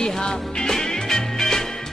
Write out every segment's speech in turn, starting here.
hee-haw.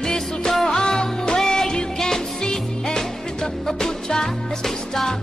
Mistletoe hung where you can see every couple tries to stop.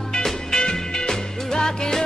Rockin'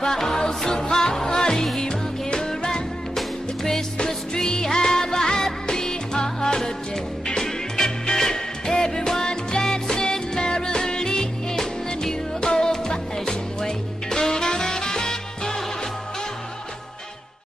Papa House of Party, rocking around the Christmas tree.